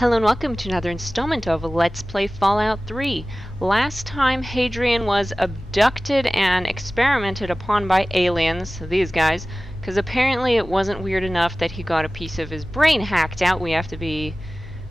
Hello and welcome to another installment of Let's Play Fallout 3. Last time Hadrian was abducted and experimented upon by aliens, these guys, because apparently it wasn't weird enough that he got a piece of his brain hacked out. We have to be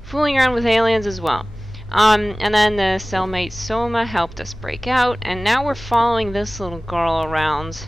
fooling around with aliens as well. Um, and then the cellmate Somah helped us break out, and now we're following this little girl around,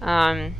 um,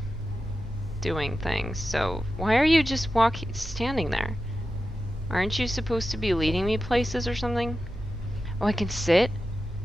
doing things. So why are you just walking, standing there? Aren't you supposed to be leading me places or something? Oh, I can sit?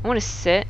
I want to sit.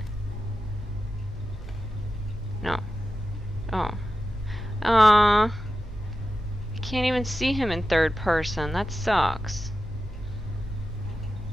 No. Oh. Aww. I can't even see him in third person. That sucks.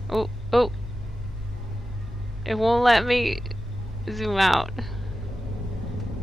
Oh, oh. It won't let me zoom out.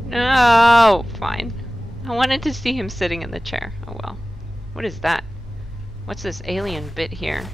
No! Fine. I wanted to see him sitting in the chair. Oh well. What is that? What's this alien bit here?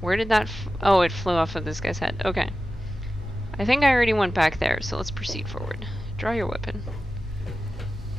Where did that... oh, it flew off of this guy's head. Okay. I think I already went back there, so let's proceed forward. Draw your weapon.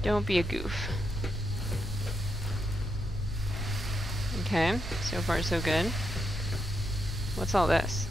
Don't be a goof. Okay, so far so good. What's all this?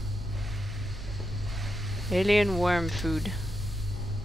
Alien worm food.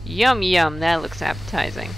Yum yum, that looks appetizing.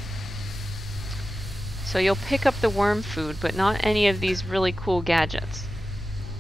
So you'll pick up the worm food, but not any of these really cool gadgets.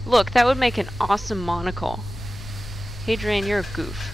Look, that would make an awesome monocle. Hadrian, you're a goof.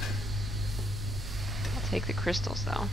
I'll take the crystals, though.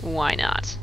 Why not?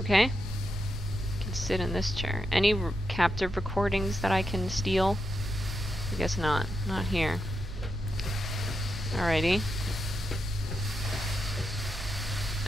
Okay. I can sit in this chair. Any captive recordings that I can steal? I guess not. Not here. Alrighty.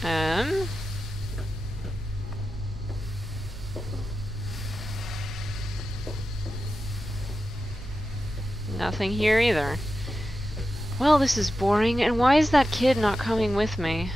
Um... Nothing here either. Well, this is boring, and why is that kid not coming with me?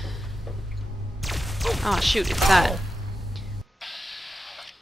Oh, shoot, it's that.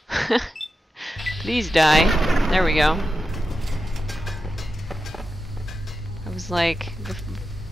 Please die. There we go. I was like,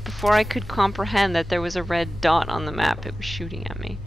before I could comprehend that there was a red dot on the map, it was shooting at me.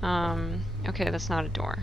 Um, okay, that's not a door.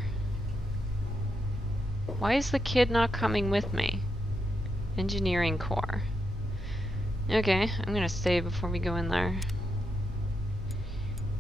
Why is the kid not coming with me? Engineering core. Okay, I'm gonna save before we go in there.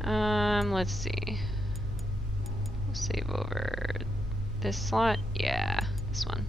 Um, let's see. We'll save over this slot. Yeah, this one.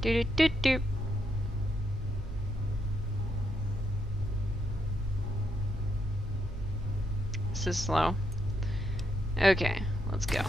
Do do do do. This is slow. Okay, let's go.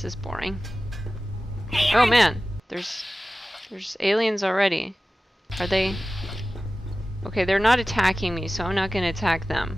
This is boring. Oh man, there's there's aliens already. Are they? Okay, they're not attacking me, so I'm not gonna attack them.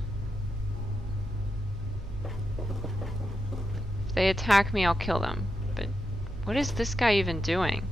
If they attack me, I'll kill them. But what is this guy even doing?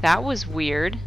That was weird.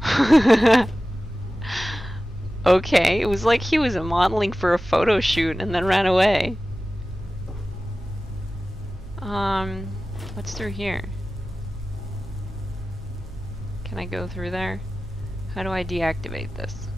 Okay, it was like he was modeling for a photo shoot and then ran away. Um, what's through here? Can I go through there? How do I deactivate this?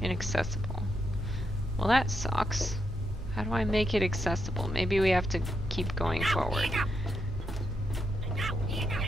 Inaccessible. Well, that sucks. How do I make it accessible? Maybe we have to keep going forward.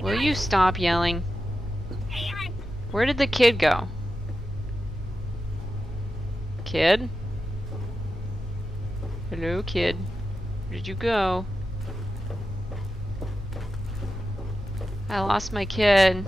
Will you stop yelling? Where did the kid go? Kid? Hello, kid. Where did you go? I lost my kid.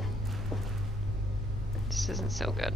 This isn't so good.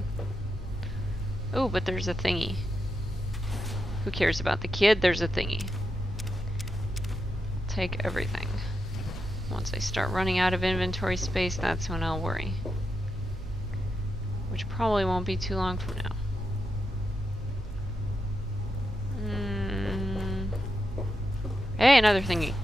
Oh, but there's a thingy. Who cares about the kid? There's a thingy. Take everything. Once I start running out of inventory space, that's when I'll worry. Which probably won't be too long from now. Hey, another thingy.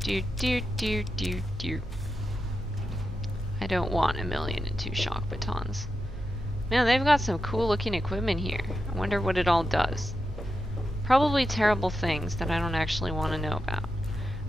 Do do do do do. I don't want a million and two shock batons. Man, they've got some cool looking equipment here. I wonder what it all does. Probably terrible things that I don't actually want to know about.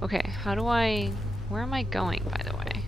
Okay, how do I... Where am I going, by the way?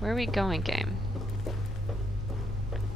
Where are we going, game?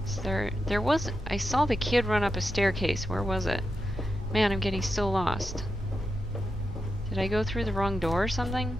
Is there... There was... I saw the kid run up a staircase. Where was it? Man, I'm getting so lost. Did I go through the wrong door or something?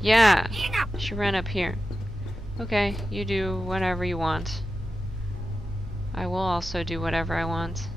Yeah! She ran up here. Okay, you do whatever you want. I will also do whatever I want.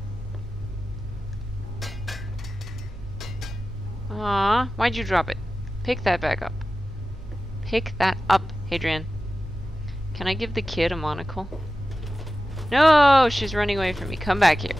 Ah, why'd you drop it? Pick that back up. Pick that up, Hadrian. Can I give the kid a monocle? No, she's running away from me. Come back here.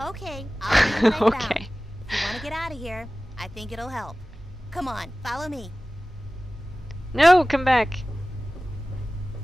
Okay, I'll be right okay. You want to get out of here? I think it'll help. Come on, follow me. No, come back.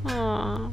Aww.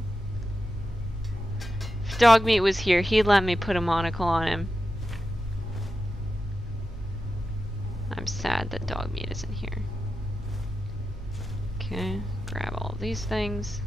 If Dogmeat was here, he'd let me put a monocle on him. I'm sad that Dogmeat isn't here. Okay, grab all these things.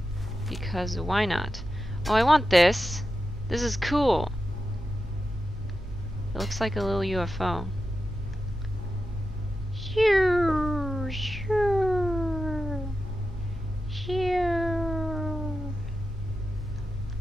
Because why not? Oh, I want this. This is cool. It looks like a little UFO.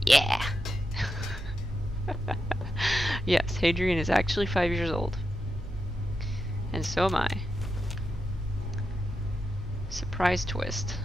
Yeah. yes, Hadrian is actually five years old. And so am I. Surprise twist.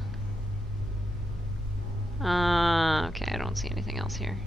Um, Uh, okay, I don't see anything else here.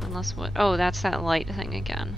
Unless what? Oh, that's that light thing again.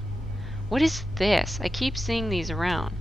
What is this? I keep seeing these around.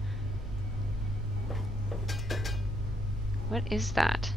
What is that?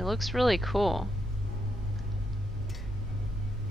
It looks really cool.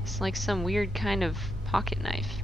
It's like some weird kind of pocket knife.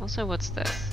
Also, what's this?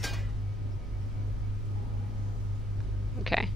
Okay.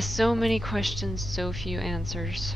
So many questions, so few answers.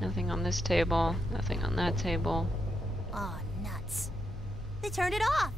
Nothing on this table, nothing on that table. Aw, oh, nuts. They turned it off.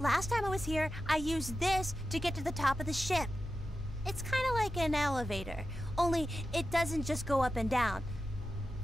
Last time I was here, I used this to get to the top of the ship. It's kind of like an elevator, only it doesn't just go up and down.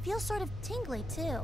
Feels sort of tingly, too.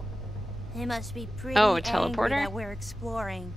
They must be pretty oh, a teleporter? that we're exploring.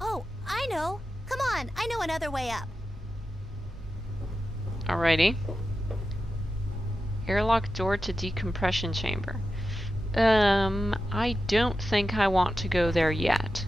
Oh, I know. Come on, I know another way up. Alrighty. Airlock door to decompression chamber. Um, I don't think I want to go there yet.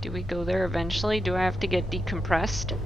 Do we go there eventually? Do I have to get decompressed?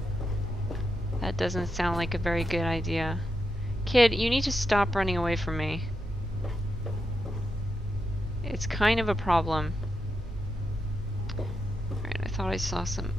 That doesn't sound like a very good idea. Kid, you need to stop running away from me. It's kind of a problem. Alright, I thought I saw some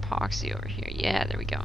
epoxy over here. Yeah, there we go.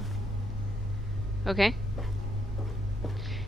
Okay.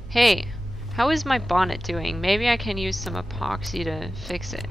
Hey, how is my bonnet doing? Maybe I can use some epoxy to fix it.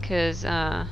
Because, uh,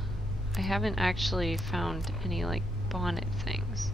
I haven't actually found any, like, bonnet things.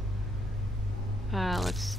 Uh, let's...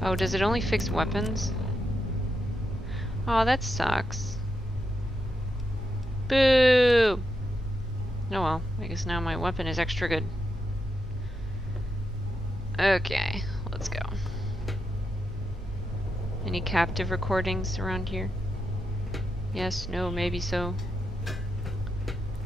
Oh, does it only fix weapons? Oh, that sucks. Boo! Oh well, I guess now my weapon is extra good. Okay, let's go. Any captive recordings around here? Yes, no, maybe so.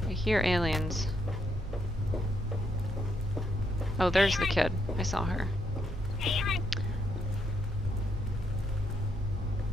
I hear aliens. Oh, there's the kid. I saw her.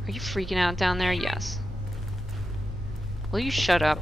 Are you freaking out down there? Yes. Will you shut up?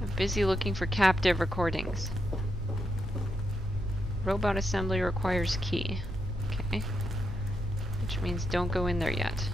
I'm busy looking for captive recordings. Robot assembly requires key. Okay. Which means don't go in there yet.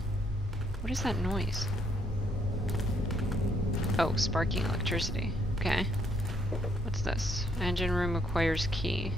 What is that noise? Oh, sparking electricity. Okay. What's this? Engine room requires key.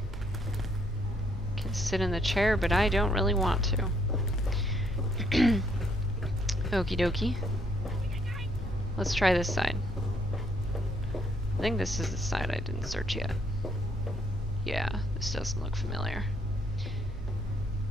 Can sit in the chair, but I don't really want to. Okie dokie. Let's try this side. I think this is the side I didn't search yet. Yeah, this doesn't look familiar.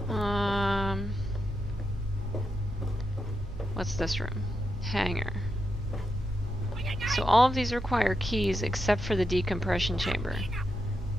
Um, what's this room? Hangar. So all of these require keys except for the decompression chamber.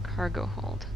Cargo hold.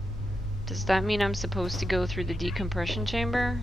Does that mean I'm supposed to go through the decompression chamber?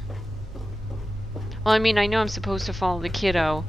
Well, I mean, I know I'm supposed to follow the kiddo,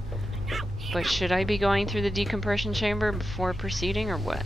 but should I be going through the decompression chamber before proceeding, or what?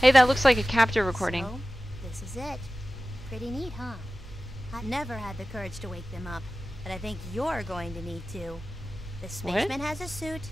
Hey, that looks like a capture recording. It. Pretty neat, huh? I've never had the courage to wake them up, but I think you're going to need to. The spaceman has a suit,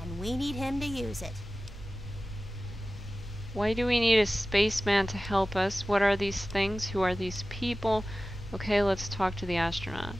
and we need him to use it. Why do we need a spaceman to help us? What are these things? Who are these people? Okay, let's talk to the astronaut.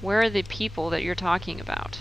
Where are the people that you're talking about?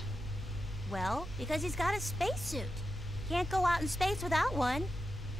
Well, because he's got a spacesuit. Can't go out in space without one.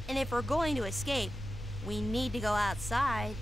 And if we're going to escape, we need to go outside.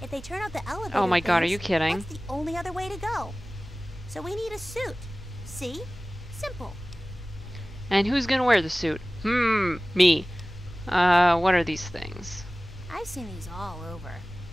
If they turn out the elevator Oh my god, are you kidding? That's the only other way to go. So we need a suit. See? Simple. And who's gonna wear the suit? Hmm, me. Uh, what are these things? I've seen these all over.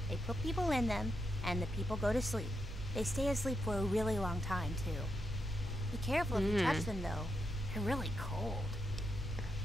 They put people in them, and the people go to sleep. They stay asleep for a really long time, too. Be careful if you touch Mm. them, though. They're really cold.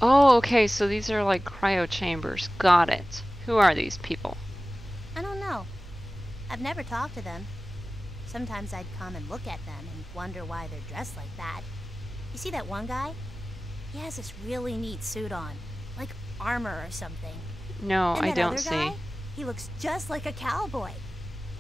Oh, okay, so these are like cryo chambers. Got it. Who are these people? I don't know. I've never talked to them. Sometimes I'd come and look at them and wonder why they're dressed like that. You see that one guy? He has this really neat suit on, like armor or something. No, and I don't see. guy? He looks just like a cowboy.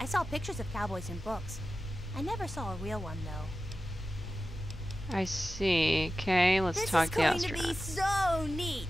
I saw pictures of cowboys in books. I never saw a real one though. I see. Okay, let's this talk is to going the to be so neat.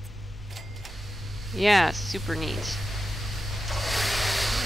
Yeah, super neat.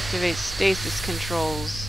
Activate stasis controls.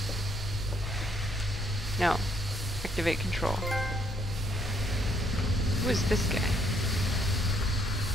No. Activate control. Who is this guy?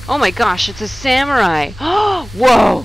Oh my gosh, it's a samurai! Oh, Whoa!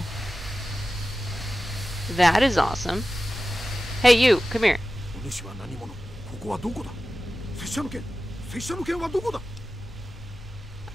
That is awesome. Hey you, come here.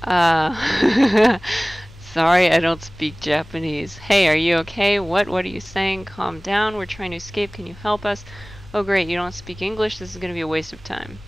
Uh... sorry I don't speak Japanese. Hey, are you okay? What? What are you saying? Calm down. We're trying to escape. Can you help us? Oh, great. You don't speak English. This is going to be a waste of time.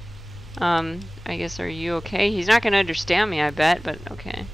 Um, I guess, are you okay? He's not going to understand me, I bet, but okay.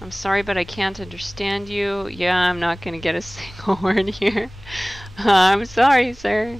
I'm sorry, but I can't understand you. Yeah, I'm not going to get a single word here. I'm sorry, sir.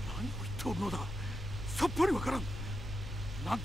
Hey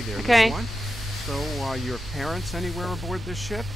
there, Okay. little one. So, uh, your parents anywhere aboard this ship?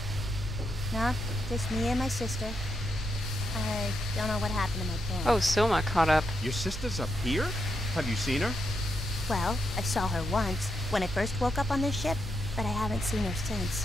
Nah, just me and my sister. I don't know what happened to my parents. Oh, Somah caught up. Your sister's up here? Have you seen her? Well, I saw her once when I first woke up on this ship, but I haven't seen her since.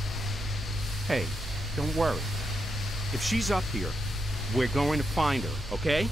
Hey, don't worry. If she's up here, we're going to find her, okay?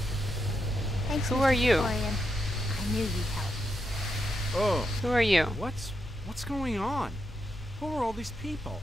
Thanks, Who Mr. are you? Victorian. I knew you'd help. Oh, Who are you? what's what's going on? Who are all these people?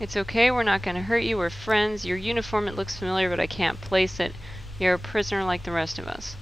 It's okay, we're not going to hurt you, we're friends. Your uniform, it looks familiar, but I can't place it. You're a prisoner like the rest of us.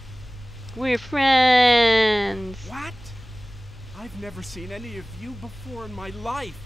We're friends! What? I've never seen any of you before in my life.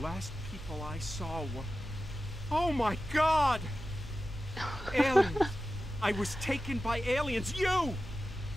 Last people I saw were. Oh my god! Aliens! I was taken by aliens. You!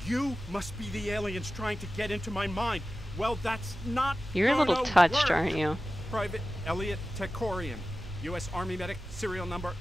You must be the aliens trying to get into my mind. Well, that's not. You're a little touched, work. aren't you? Private Elliott Tercorien, U.S. Army medic, serial number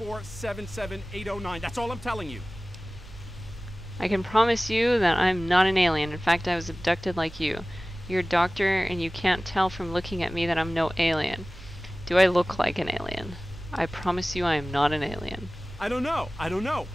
3477809. That's all I'm telling you. I can promise you that I'm not an alien. In fact, I was abducted like you. You're a doctor, and you can't tell from looking at me that I'm no alien. Do I look like an alien? I promise you I am not an alien. I don't know. I don't know.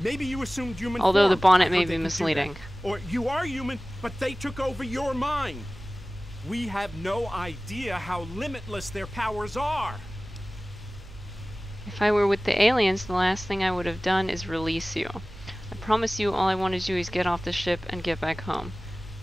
Maybe you assumed human Although the bonnet may be they can do that. misleading. Or you are human, but they took over your mind. We have no idea how limitless their powers are. If I were with the aliens, the last thing I would have done is release you. I promise you all I want to do is get off the ship and get back home.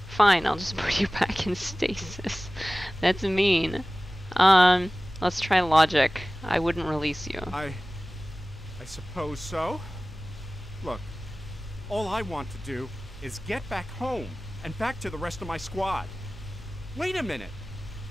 Fine, I'll just put you back in stasis. That's mean. Um, let's try logic. I wouldn't release you. I. I suppose so. Look, all I want to do is get back home and back to the rest of my squad. Wait a minute.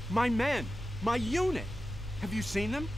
My men, my unit. Have you seen them?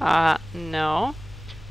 Uh, no.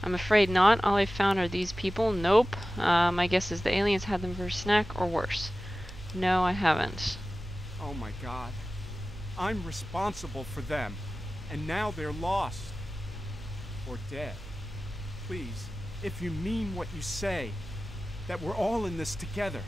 I'm afraid not. All I found are these people. Nope. Uh, my guess is the aliens had them for a snack or worse. No, I haven't. Oh my god. I'm responsible for them. And now they're lost. or dead. Please, if you mean what you say, that we're all in this together,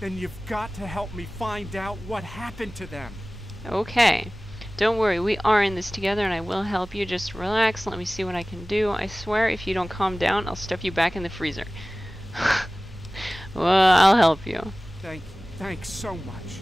then you've got to help me find out what happened to them. Okay. Don't worry, we are in this together and I will help you. Just relax, let me see what I can do. I swear if you don't calm down, I'll stuff you back in the freezer. well, I'll help you. Thank you. Thanks so much.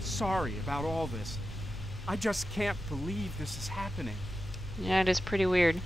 Sorry about all this. I just can't believe this is happening. Yeah, it is pretty weird.